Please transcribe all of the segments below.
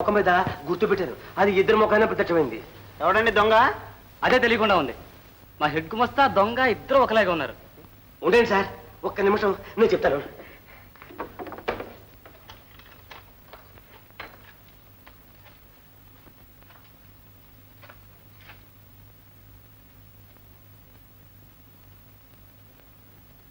ముఖం మీద గుర్తు పెట్టారు. అది ఇద్దరు ముఖాన ప్రత్యక్షమైంది. ఎవడండి దొంగ? అదే తెలియకుండా ఉంది. మా హెడ్ గుమస్తా దొంగ ఇద్దరు ఒకలాగే ఉన్నారు. ఉండండి సార్. ఒక్క నిమిషం నేను చెప్తాను.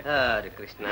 హరే కృష్ణ?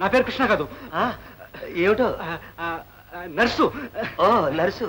నా పేరు కృష్ణ కాదు. ఏమిటో? నర్సు. ఓ నర్సు.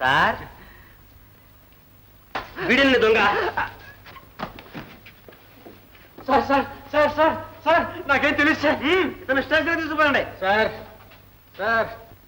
సార్ వీడండి దొంగ. Sir sir sir sir sir నాకేం తెలుసు సార్. ఇతను స్టేషన్ తీసుకుపోయండి సార్ సార్.